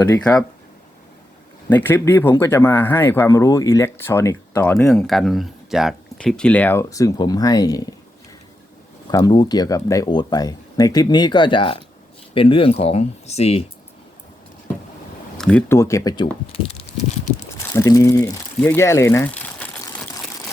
วัสดีครับ ในคลิปนี้ผมก็จะมาให้ความรู้อิเล็กทรอนิกส์ต่อเนื่องกันจากคลิปที่แล้ว ซึ่งผมให้ความรู้เกี่ยวกับไดโอดไป ในคลิปนี้ก็จะเป็นเรื่องของ C หรือตัวเก็บประจุ มันจะมีเยอะแยะเลยนะ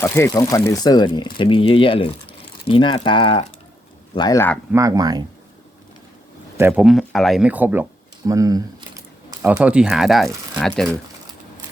ประเภทของคอนเดนเซอร์นี่จะมีเยอะแยะเลย มีหน้าตาหลายหลากมากมาย แต่ผมอะไรไม่ครบหรอกมัน เอาเท่าที่หาได้ หาเจอ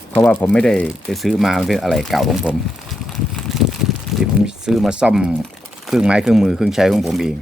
เพราะว่าผมไม่ได้ไปซื้อมามันเป็นอะไรเก่าของผมที่ผมซื้อมาซ่อมเครื่องไม้เครื่องมือเครื่องใช้ของผมเอง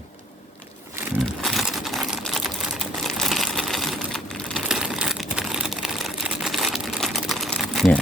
เนี่ย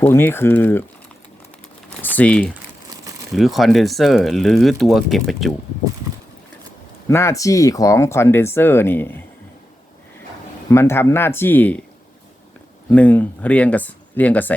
พวกนี้คือ C หรือคอนเดนเซอร์หรือตัวเก็บประจุ หน้าที่ของคอนเดนเซอร์นี่ มันทำหน้าที่หนึ่งเรียงกับเรียงกระแส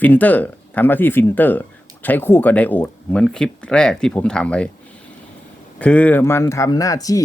ฟิลเตอร์ทำหน้าที่ฟิลเตอร์ ใช้คู่กับไดโอด เหมือนคลิปแรกที่ผมทำไว้ คือมันทำหน้าที่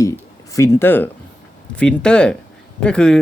ฟิลเตอร์ฟิลเตอร์ก็คือ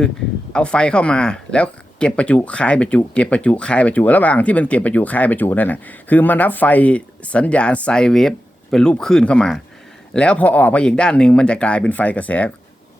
เอาไฟเข้ามาแล้วเก็บประจุคายประจุ เก็บประจุคายประจุ ระหว่างที่มันเก็บประจุคายประจุนั่นน่ะคือมันรับไฟสัญญาณไซเวฟเป็นรูปคลื่นเข้ามา แล้วพอออกมาอีกด้านหนึ่งมันจะกลายเป็นไฟกระแส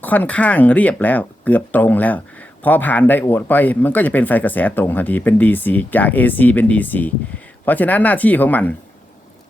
ค่อนข้างเรียบแล้วเกือบตรงแล้ว พอผ่านไดโอดไปมันก็จะเป็นไฟกระแสตรงทันทีเป็น DC จาก AC เป็น DC เพราะฉะนั้นหน้าที่ของมัน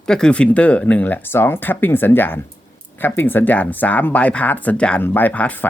ก็คือฟิลเตอร์หนึ่งแหละสองคัพปิ้งสัญญาณคัพปิ้งสัญญาณสามบายพาสสัญญาณบายพาสไฟ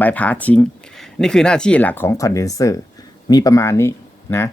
บายพาสทิ้ง นี่คือหน้าที่หลักของคอนเดนเซอร์มีประมาณนี้นะ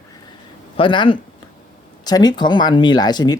เพราะฉะนั้นชนิดของมันมีหลายชนิด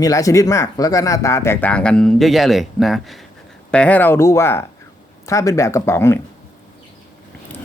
มีหลายชนิดมาก แล้วก็หน้าตาแตกต่างกันเยอะแยะเลยนะ แต่ให้เรารู้ว่า ถ้าเป็นแบบกระป๋องเนี่ย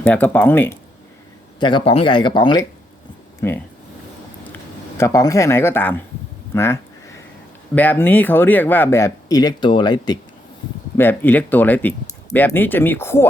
แบบกระป๋องนี่จะกระป๋องใหญ่กระป๋องเล็กนี่กระป๋องแค่ไหนก็ตามนะ แบบนี้เขาเรียกว่าแบบอิเล็กโทรไลติก แบบอิเล็กโทรไลติก แบบนี้จะมีขั้ว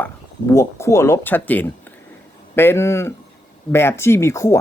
บวกขั้วลบชัดเจน เป็นแบบที่มีขั้ว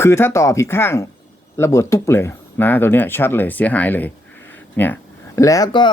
คือถ้าต่อผิดข้างระเบิดตุ๊บเลยนะ ตัวเนี้ยชัดเลยเสียหายเลย เนี่ย แล้วก็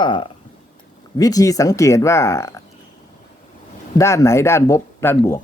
วิธีสังเกตว่าด้านไหนด้านลบด้านบวก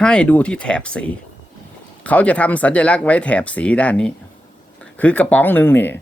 ให้ดูที่แถบสี เขาจะทำสัญลักษณ์ไว้แถบสีด้านนี้ คือกระป๋องหนึ่งเนี่ย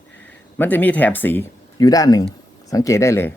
มันจะมีแถบสีอยู่ด้านหนึ่ง สังเกตได้เลย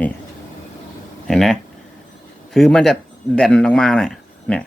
นี่ เห็นไหมคือมันจะแด่นออกมาน่ะ เนี่ย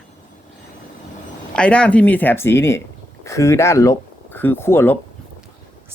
ไอ้ด้านที่มีแถบสีนี่ คือด้านลบคือขั้วลบ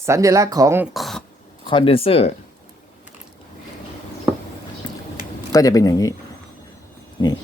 สัญลักษณ์ของคอนเดนเซอร์ ก็จะเป็นอย่างนี้ นี่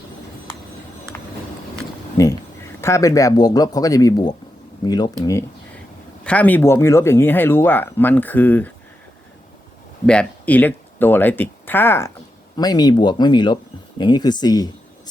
นี่ ถ้าเป็นแบบบวกลบเขาก็จะมีบวก มีลบอย่างนี้ ถ้ามีบวกมีลบอย่างนี้ให้รู้ว่ามันคือแบบอิเล็กโทรไลติก ถ้าไม่มีบวกไม่มีลบ อย่างนี้คือ C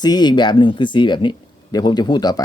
C อีกแบบหนึ่งคือ C แบบนี้ เดี๋ยวผมจะพูดต่อไป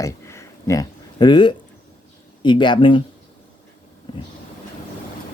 เนี่ย หรืออีกแบบหนึ่ง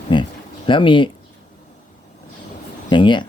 เนี่ยแล้วมี อย่างเงี้ย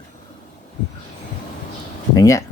อย่างเงี้ย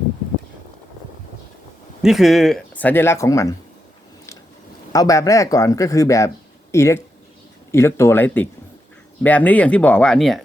นี่คือสัญลักษณ์ของมัน เอาแบบแรกก่อนก็คือแบบอิเล็กอิเล็กโทรไลติก แบบนี้อย่างที่บอกว่าเนี่ย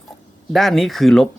ด้านนี้คือลบ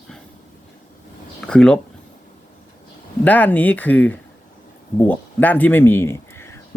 คือลบ ด้านนี้คือบวก ด้านที่ไม่มีนี่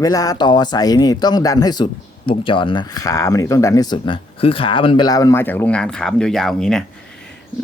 เวลาต่อใส่นี่ต้องดันให้สุดวงจรนะขามันนี่ต้องดันให้สุดนะคือขามันเวลามันมาจากโรงงานขามันยาวๆอย่างนี้น่ะ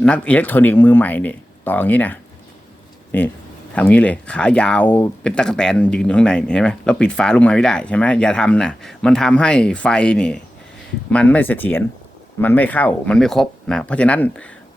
นักอิเล็กทรอนิกส์มือใหม่นี่ต่ออย่างนี้นะ นี่ทำงี้เลย ขายาวเป็นตะกแตนยืนอยู่ข้างในเห็นไหมเราปิดฝาลงมาไม่ได้ใช่ไหมอย่าทำนะมันทำให้ไฟนี่ มันไม่เสถียรมันไม่เข้ามันไม่ครบนะเพราะฉะนั้น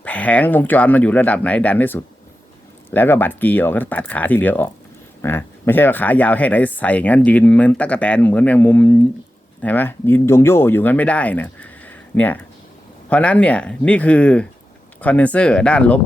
แผงวงจรมันอยู่ระดับไหนดันให้สุด แล้วก็บัดกีออกก็ตัดขาที่เหลือออกนะไม่ใช่ว่าขายาวแค่ไหนใส่งั้นยืนเหมือนตะกแตนเหมือนแมงมุมเห็นไหมยืนยงโย่อยู่งั้นไม่ได้นะเนี่ย เพราะนั้นเนี่ยนี่คือคอนเดนเซอร์ด้านลบ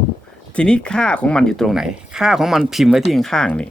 ทีนี้ค่าของมันอยู่ตรงไหน ค่าของมันพิมพ์ไว้ที่ข้างๆนี่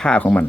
ค่าของมัน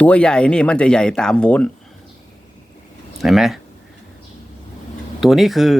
ตัวใหญ่นี่มันจะใหญ่ตามโวลต์เห็นไหมตัวนี้คือ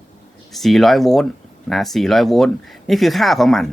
400 โวลต์นะ 400 โวลต์นี่คือค่าของมัน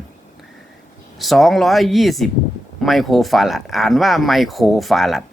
220 ไมโครฟารัดอ่านว่าไมโครฟารัด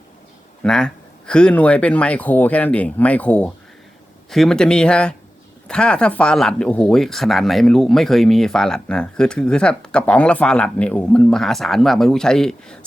นะ คือหน่วยเป็นไมโครแค่นั้นเองไมโคร คือมันจะมีฮะ ถ้าถ้าฟาลัดโอ้โหขนาดไหนไม่รู้ไม่เคยมีฟาลัดนะคือคือถ้ากระป๋องละฟาลัดเนี่ยโอ้มันมหาศาลมากไม่รู้ใช้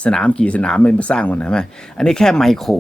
สนามกี่สนามมันมาสร้างมันนะไหมอันนี้แค่ไมโคร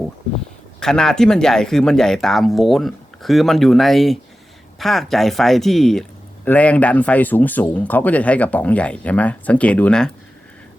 ขนาดที่มันใหญ่คือมันใหญ่ตามโวลต์คือมันอยู่ในภาคจ่ายไฟที่แรงดันไฟสูงสูงเขาก็จะใช้กระป๋องใหญ่ใช่ไหมสังเกตดูนะ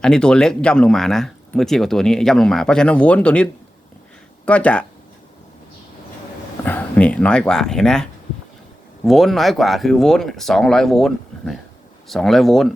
อันนี้ตัวเล็กย่อมลงมานะ เมื่อเทียบกับตัวนี้ย่อมลงมา เพราะฉะนั้นโวลต์ตัวนี้ก็จะนี่น้อยกว่าเห็นไหม โวลต์น้อยกว่า คือโวลต์สองร้อยโวลต์สองร้อยโวลต์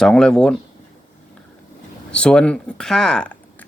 สองร้อยโวลต์ส่วนค่า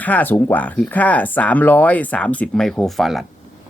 ค่าสูงกว่าคือค่าสามร้อยสามสิบไมโครฟารัด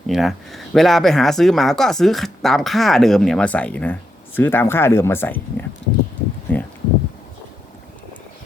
นี่นะเวลาไปหาซื้อมาก็ซื้อตามค่าเดิมเนี่ยมาใส่นะซื้อตามค่าเดิมมาใส่เนี่ยเนี่ย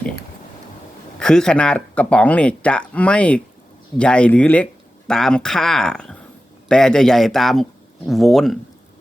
เนี่ยคือขนาดกระป๋องเนี่ยจะไม่ใหญ่หรือเล็กตามค่า แต่จะใหญ่ตามโวลต์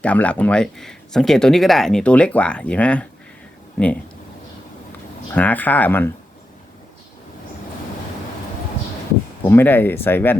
จำหลักมันไว้ สังเกตตัวนี้ก็ได้ นี่ตัวเล็กกว่าเห็นไหมนี่ หาค่ามัน ผมไม่ได้ใส่แว่น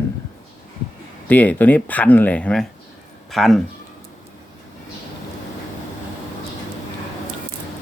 ตีตัวนี้พันเลยใช่ไหมพัน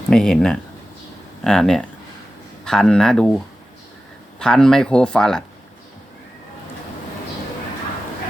ไม่เห็นน่ะ อ่าเนี่ย พันนะดู พันไมโครฟารัด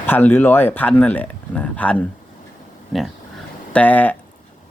พันหรือร้อยพันนั่นแหละนะพันเนี่ย แต่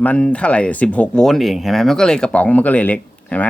มันเท่าไหร่สิบหกโวลต์เองเห็นไหมมันก็เลยกระป๋องมันก็เลยเล็กเห็นไหม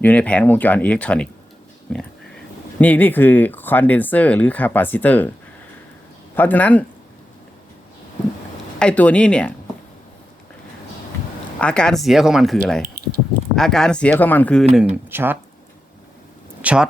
อยู่ในแผงวงจรอิเล็กทรอนิกส์เนี่ยนี่นี่คือคอนเดนเซอร์หรือคาปาซิเตอร์เพราะฉะนั้น ไอตัวนี้เนี่ย อาการเสียของมันคืออะไร อาการเสียของมันคือหนึ่งช็อตช็อต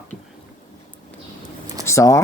สอง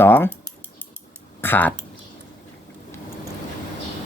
สองขาด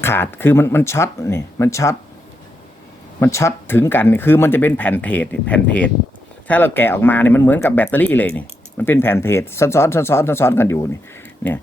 ขาดคือมันมันช็อตนี่มันช็อตมันช็อตถึงกันคือมันจะเป็นแผ่นเพจแผ่นเพจถ้าเราแกะออกมาเนี่ยมันเหมือนกับแบตเตอรี่เลยนี่มันเป็นแผ่นเพจซ้อนซ้อนซ้อนซ้อนซ้อนกันอยู่นี่เนี่ย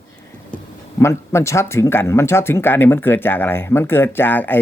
มันมันช็อตถึงกัน มันช็อตถึงกันเนี่ยมันเกิดจากอะไร มันเกิดจากไอ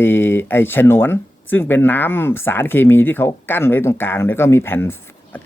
ไอฉนวน ซึ่งเป็นน้ำสารเคมีที่เขากั้นไว้ตรงกลางแล้วก็มีแผ่น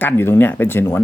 กั้นอยู่ตรงเนี้ยเป็นฉนวน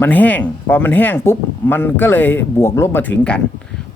มันแห้งพอมันแห้งปุ๊บมันก็เลยบวกลบมาถึงกัน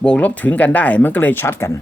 บวกลบถึงกันได้ มันก็เลยช็อตกัน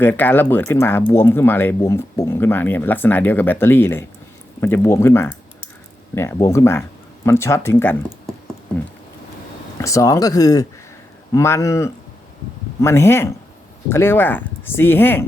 เกิดการระเบิดขึ้นมาบวมขึ้นมาเลยบวมปุ่มขึ้นมาเนี่ยลักษณะเดียวกับแบตเตอรี่เลย มันจะบวมขึ้นมาเนี่ยบวมขึ้นมา มันช็อตถึงกันสองก็คือมันมันแห้งเขาเรียกว่าสีแห้ง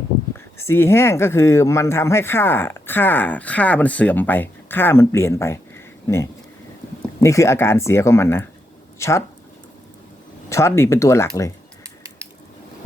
สีแห้งก็คือมันทำให้ค่าค่าค่ามันเสื่อมไป ค่ามันเปลี่ยนไปนี่นี่คืออาการเสียของมันนะช็อตช็อตดีเป็นตัวหลักเลย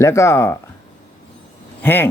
แล้วก็ แห้ง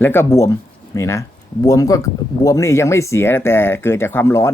แล้วก็บวมนี่นะบวมก็บวมนี่ยังไม่เสียแต่เกิดจากความร้อน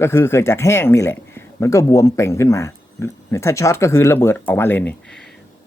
ก็คือเกิดจากแห้งนี่แหละ มันก็บวมเป่งขึ้นมาเนี่ยถ้าช็อตก็คือระเบิดออกมาเลยนี่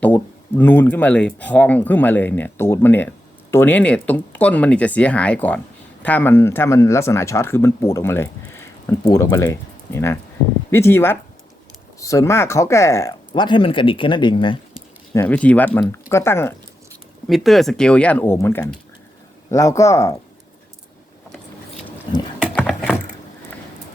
ตูดนูนขึ้นมาเลยพองขึ้นมาเลยเนี่ย ตูดมันเนี่ย ตัวนี้เนี่ยตรงก้นมันนี่จะเสียหายก่อน ถ้ามันถ้ามันลักษณะช็อตคือมันปูดออกมาเลย มันปูดออกมาเลยนี่นะวิธีวัดส่วนมากเขาแก้วัดให้มันกระดิกแค่นั้นเองนะเนี่ยวิธีวัดมันก็ตั้ง มิเตอร์สเกลย่านโอห์มเหมือนกัน เราก็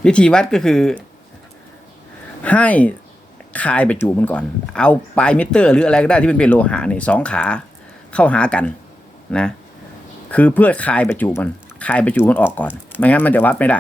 วิธีวัดก็คือ ให้คายประจุมันก่อน เอาปลายมิเตอร์ หรืออะไรก็ได้ที่มันเป็นโลหะนี่สองขาเข้าหากันนะ คือเพื่อคายประจุมันคายประจุมันออกก่อน ไม่งั้นมันจะวัดไม่ได้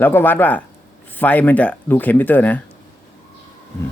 แล้วก็วัดว่า ไฟมันจะดูเข็มมิเตอร์นะ อืม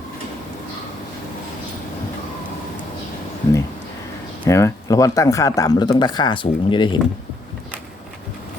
เห็นไหมเราพอตั้งค่าต่ำเราต้องตั้งค่าสูงจะได้เห็น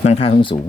ตั้งค่าสูงสูง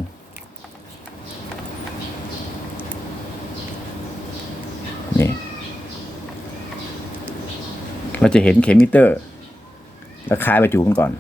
นี่เราจะเห็นเข็มมิเตอร์แล้วคายประจุมันก่อน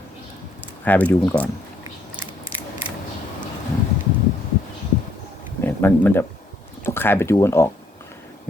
คายประจุมันก่อนเนี่ยมันมันจะคลายประจูมันออก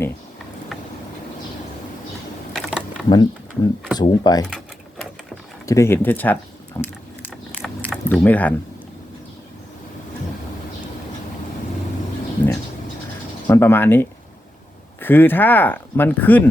นี่มันมันสูงไป จะได้เห็นชัดๆดูไม่ทัน เนี่ย มันประมาณนี้ คือถ้ามันขึ้น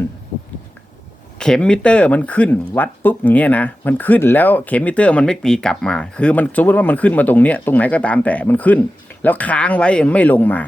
เข็มมิเตอร์มันขึ้นวัดปุ๊บอย่างเงี้ยนะมันขึ้นแล้วเข็มมิเตอร์มันไม่ตีกลับมา คือมันสมมติว่ามันขึ้นมาตรงเนี้ยตรงไหนก็ตามแต่มันขึ้น แล้วค้างไว้ไม่ลงมา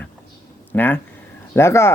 นะ แล้วก็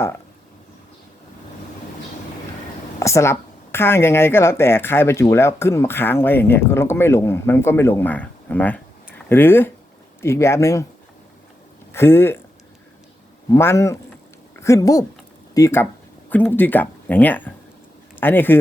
สลับ ข้างยังไงก็แล้วแต่คลายประจุแล้วขึ้นมาค้างไว้อย่างเงี้ยเราก็ไม่ลงมันก็ไม่ลงมาเห็นไหมหรืออีกแบบหนึ่งคือมันขึ้นปุ๊บตีกลับขึ้นปุ๊บตีกลับอย่างเงี้ย อันนี้คือ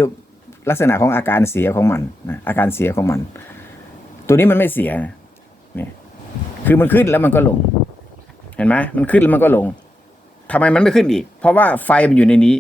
ลักษณะของอาการเสียของมันนะอาการเสียของมัน ตัวนี้มันไม่เสียนะเนี่ยคือมันขึ้นแล้วมันก็ลง เห็นไหมมันขึ้นแล้วมันก็ลงทำไมมันไม่ขึ้นอีก เพราะว่าไฟมันอยู่ในนี้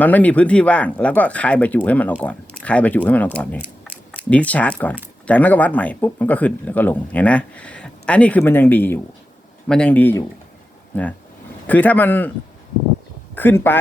มันไม่มีพื้นที่ว่าง แล้วก็คายประจุให้มันออกก่อนคายประจุให้มันออกก่อนนี่ดิชาร์จก่อน จากนั้นก็วัดใหม่ปุ๊บมันก็ขึ้นแล้วก็ลงเห็นนะอันนี้คือมันยังดีอยู่ มันยังดีอยู่นะคือถ้ามันขึ้นไป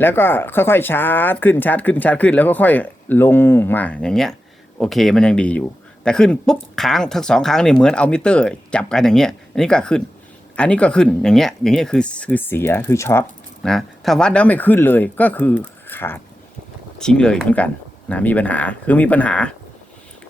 แล้วก็ค่อยๆชาร์จขึ้นชาร์จขึ้นชาร์จขึ้น แล้วก็ค่อยลงมาอย่างเงี้ย โอเคมันยังดีอยู่ แต่ขึ้นปุ๊บค้างทั้งสองครั้งเนี่ยเหมือนเอามิเตอร์ จับกันอย่างเงี้ย อันนี้ก็ขึ้น อันนี้ก็ขึ้นอย่างเงี้ยอย่างเงี้ยคือคือเสียคือช็อต นะถ้าวัดแล้วไม่ขึ้นเลยก็คือขาดทิ้งเลยเหมือนกันนะมีปัญหาคือมีปัญหา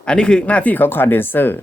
อันนี้คือหน้าที่ของคอนเดนเซอร์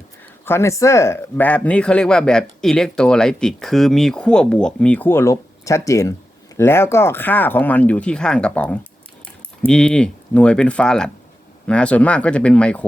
คอนเดนเซอร์แบบนี้เขาเรียกว่าแบบอิเล็กโทรไลติกคือมีขั้วบวก มีขั้วลบชัดเจน แล้วก็ค่าของมันอยู่ที่ข้างกระป๋อง มีหน่วยเป็นฟาลัดนะส่วนมากก็จะเป็นไมโคร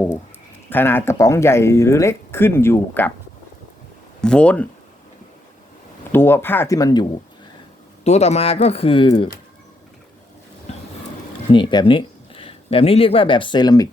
ขนาดกระป๋องใหญ่หรือเล็กขึ้นอยู่กับโวลต์ตัวภาคที่มันอยู่ ตัวต่อมาก็คือ นี่แบบนี้ แบบนี้เรียกว่าแบบเซรามิก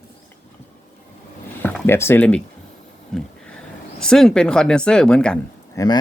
แบบเซรามิก ซึ่งเป็นคอนเดนเซอร์เหมือนกัน เห็นไหม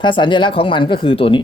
ถ้าสัญลักษณ์ของมันก็คือตัวนี้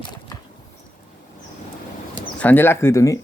สัญลักษณ์คือตัวนี้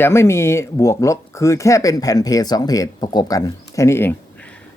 จะไม่มีบวกลบ คือแค่เป็นแผ่นเพจสองเพจประกบกัน แค่นี้เอง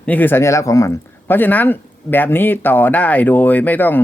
นี่คือสัญลักษณ์ของมัน เพราะฉะนั้นแบบนี้ต่อได้โดยไม่ต้อง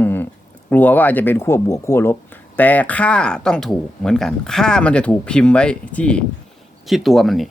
กลัวว่าจะเป็นขั้วบวกขั้วลบ แต่ค่าต้องถูกเหมือนกัน ค่ามันจะถูกพิมพ์ไว้ที่ที่ตัวมันนี่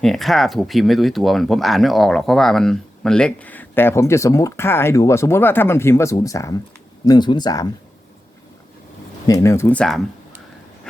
เนี่ยค่าถูกพิมพ์ไว้ตัวที่ตัวมันผมอ่านไม่ออกหรอกเพราะว่ามันมันเล็ก แต่ผมจะสมมุติค่าให้ดูว่า สมมุติว่าถ้ามันพิมพ์ว่าศูนย์สามหนึ่งศูนย์สามเนี่ยหนึ่งศูนย์สาม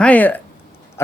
ให้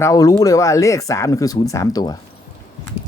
เรารู้เลยว่าเลขสามมันคือศูนย์สามตัว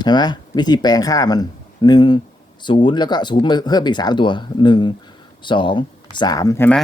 ใช่ไหมวิธีแปลงค่ามันหนึ่งศูนย์แล้วก็ศูนย์เพิ่มอีกสามตัวหนึ่งสองสามใช่ไหม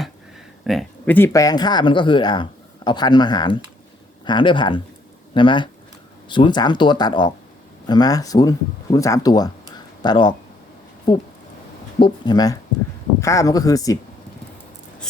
วิธีแปลงค่ามันก็คืออ่าเอาพันมาหาร หารด้วยพันใช่ไหมศูนย์สามตัวตัดออกเห็นไหมศูนย์ศูนย์สามตัวตัดออกปุ๊บปุ๊บเห็นไหมค่ามันก็คือสิบ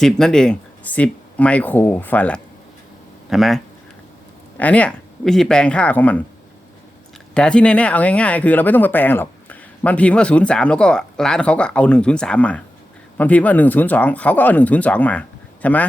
สิบนั่นเองสิบไมโครฟารัดเห็นไหมอันเนี้ยวิธีแปลงค่าของมัน แต่ที่แน่ๆเอาง่ายๆ คือเราไม่ต้องไปแปลงหรอก มันพิมพ์ว่าศูนย์สามแล้วก็ร้านเขาก็เอาหนึ่งศูนย์สามมา มันพิมพ์ว่าหนึ่งศูนย์สองเขาก็เอาหนึ่งศูนย์สองมา ใช่ไหม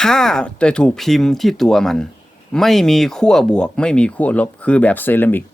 ค่าจะถูกพิมพ์ที่ตัวมัน ไม่มีขั้วบวก ไม่มีขั้วลบคือแบบเซรามิก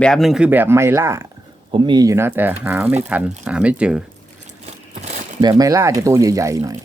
แบบหนึ่งคือแบบไมล่า ผมมีอยู่นะ แต่หาไม่ทัน หาไม่เจอ แบบไมล่าจะตัวใหญ่ ๆ หน่อย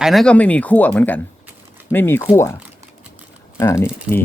อันนั้นก็ไม่มีขั้วเหมือนกัน ไม่มีขั้วอ่านี่นี่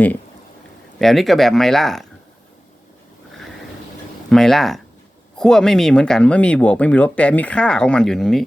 นี่ แบบนี้ก็แบบไมล่า ไมล่า ขั้วไม่มีเหมือนกันไม่มีบวกไม่มีลบแต่มีค่าของมันอยู่ตรงนี้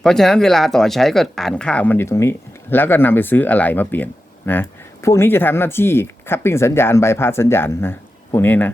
เพราะฉะนั้นเวลาต่อใช้ก็อ่านค่าของมันอยู่ตรงนี้ แล้วก็นำไปซื้ออะไหล่มาเปลี่ยนนะพวกนี้จะทำหน้าที่คัพปิ้งสัญญาณบายพาสสัญญาณนะพวกนี้นะ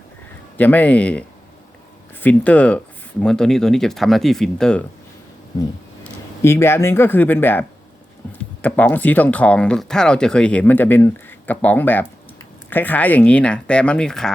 จะไม่ฟิลเตอร์เหมือนตัวนี้ตัวนี้จะทำหน้าที่ฟิลเตอร์อีกแบบหนึ่งก็คือเป็นแบบกระป๋องสีทองทองๆถ้าเราจะเคยเห็นมันจะเป็นกระป๋องแบบคล้าย ๆ อย่างนี้นะแต่มันมีขา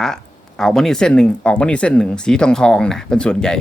ออกมานี่เส้นหนึ่งออกมานี่เส้นหนึ่งสีทองทองนะเป็นส่วนใหญ่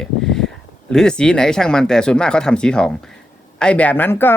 หรือสีไหนช่างมันแต่ส่วนมากเขาทำสีทอง ไอ้แบบนั้นก็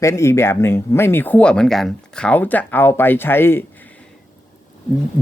เป็นอีกแบบหนึ่งไม่มีขั้วเหมือนกัน เขาจะเอาไปใช้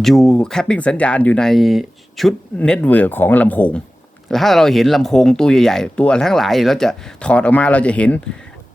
อยู่แคปปิ้งสัญญาณอยู่ในชุดเน็ตเวิร์กของลำโพงแล้วถ้าเราเห็นลำโพงตัวใหญ่ๆ ตัวทั้งหลายเราจะถอดออกมาเราจะเห็น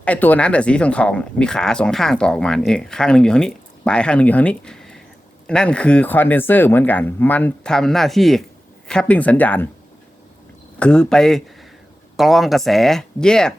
ไอ้ตัวนั้นแต่สีทองทองมีขาสองข้างต่อออกมาเองข้างหนึ่งอยู่ทางนี้ ปลายข้างหนึ่งอยู่ทางนี้ นั่นคือคอนเดนเซอร์เหมือนกัน มันทำหน้าที่แคปปิ้งสัญญาณ คือไปกรองกระแสแยก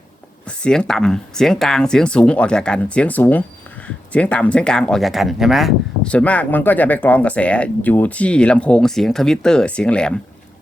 เสียงต่ำเสียงกลางเสียงสูงออกจากกัน เสียงสูง เสียงต่ำเสียงกลางออกจากกันใช่ไหมส่วนมากมันก็จะไปกรองกระแสอยู่ที่ลำโพงเสียงทวิตเตอร์เสียงแหลม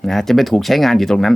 นะจะไปถูกใช้งานอยู่ตรงนั้น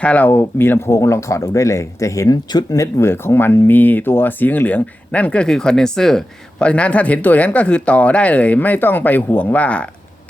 ถ้าเรามีลำโพงลองถอดออกได้เลย จะเห็นชุดเน็ตเวิร์กของมันมีตัวสีเหลือง นั่นก็คือคอนเดนเซอร์ เพราะฉะนั้นถ้าเห็นตัวนั้นก็คือต่อได้เลย ไม่ต้องไปห่วงว่า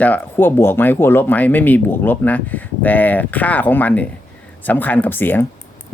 จะขั้วบวกไหมขั้วลบไหมไม่มีบวกลบนะ แต่ค่าของมันเนี่ยสำคัญกับเสียง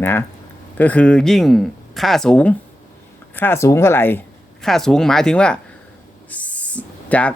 นะ ก็คือยิ่งค่าสูง ค่าสูงเท่าไหร่ ค่าสูงหมายถึงว่าจาก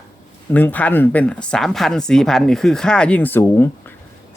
หนึ่งพันเป็นสามพันสี่พันนี่คือค่ายิ่งสูง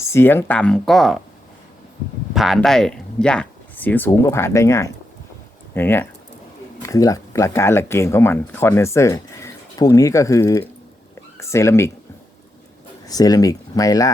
เสียงต่ำก็ ผ่านได้ยากเสียงสูงก็ผ่านได้ง่าย อย่างเงี้ยคือหลักหลักการหลักเกณฑ์ของมันคอนเดนเซอร์พวกนี้ก็คือเซรามิกเซรามิกไมล่า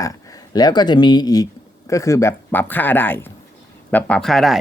แล้วก็จะมีอีกก็คือแบบปรับค่าได้ แบบปรับค่าได้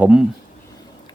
ผม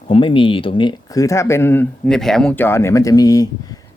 ผมไม่มีอยู่ตรงนี้ คือถ้าเป็นในแผงวงจรเนี่ยมันจะมี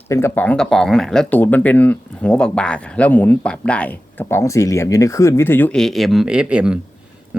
เป็นกระป๋องกระป๋องนะแล้วตูดมันเป็นหัวบากๆแล้วหมุนปรับได้กระป๋องสี่เหลี่ยมอยู่ในคลื่นวิทยุ AM FM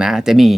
นะจะมี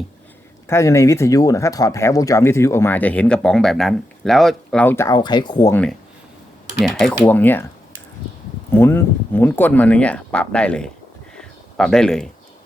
ถ้าอยู่ในวิทยุนะถ้าถอดแผงวงจรวิทยุออกมาจะเห็นกระป๋องแบบนั้น แล้วเราจะเอาไขควงเนี่ย เนี่ยไขควงเนี่ยหมุนหมุนก้นมันอย่างเงี้ย ปรับได้เลย ปรับได้เลย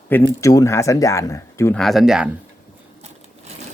เป็นจูนหาสัญญาณนะจูนหาสัญญาณ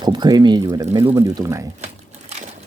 ผมเคยมีอยู่แต่ไม่รู้มันอยู่ตรงไหน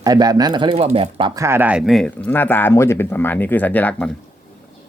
ไอ้แบบนั้นเขาเรียกว่าแบบปรับค่าได้นี่หน้าตามันก็จะเป็นประมาณนี้คือสัญลักษณ์มัน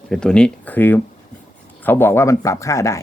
เป็นตัวนี้คือเขาบอกว่ามันปรับค่าได้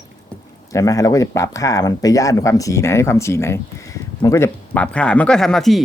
ช่ไหมเราก็จะปรับค่ามันไปย่านความถี่ไหนความถี่ไหน มันก็จะปรับค่า มันก็ทำหน้าที่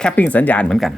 แคปปิ้งสัญญาณเหมือนกัน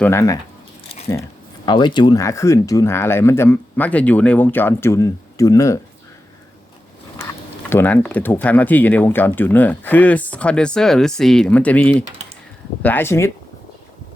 ตัวนั้นน่ะเนี่ยเอาไว้จูนหาคลื่นจูนหาอะไร มันจะมักจะอยู่ในวงจรจูนจูนเนอร์ตัวนั้นจะถูกทำหน้าที่อยู่ในวงจรจูนเนอร์คือคอนเดนเซอร์หรือซีมันจะมีหลายชนิด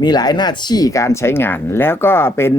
มีหลายหน้าที่การใช้งานแล้วก็เป็น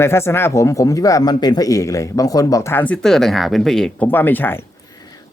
ในทัศนะผมผมคิดว่ามันเป็นพระเอกเลย บางคนบอกทานซิสเตอร์ต่างหากเป็นพระเอก ผมว่าไม่ใช่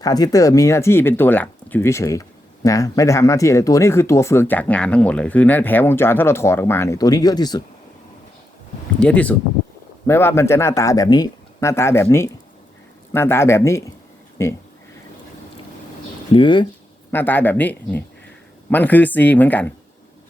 ทานซิสเตอร์มีหน้าที่เป็นตัวหลักอยู่เฉยๆนะไม่ได้ทำหน้าที่อะไรตัวนี้คือตัวเฟืองจากงานทั้งหมดเลยคือในแผงวงจรถ้าเราถอดออกมาเนี่ยตัวนี้เยอะที่สุด เยอะที่สุด ไม่ว่ามันจะหน้าตาแบบนี้ หน้าตาแบบนี้ หน้าตาแบบนี้นี่หรือหน้าตาแบบนี้นี่มันคือ C เหมือนกัน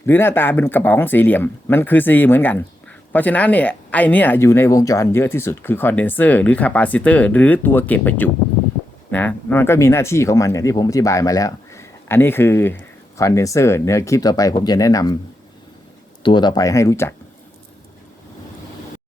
หรือหน้าตาเป็นกระป๋องสี่เหลี่ยม มันคือ C เหมือนกัน ราะฉะนั้นเนี่ยไอเนี่ยอยู่ในวงจรเยอะที่สุดคือคอนเดนเซอร์หรือคาปาซิเตอร์หรือตัวเก็บประจุนะมันก็มีหน้าที่ของมันอย่างที่ผมอธิบายมาแล้ว อันนี้คือคอนเดนเซอร์เนื้อคลิปต่อไปผมจะแนะนำตัวต่อไปให้รู้จัก